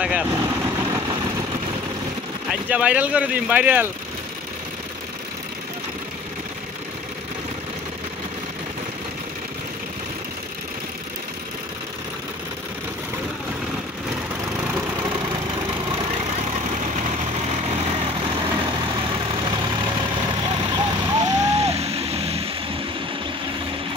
লাগার আচ্ছা ভাইরাল করে দিন ভাইরাল।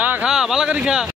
খা খা ভালো করে খা।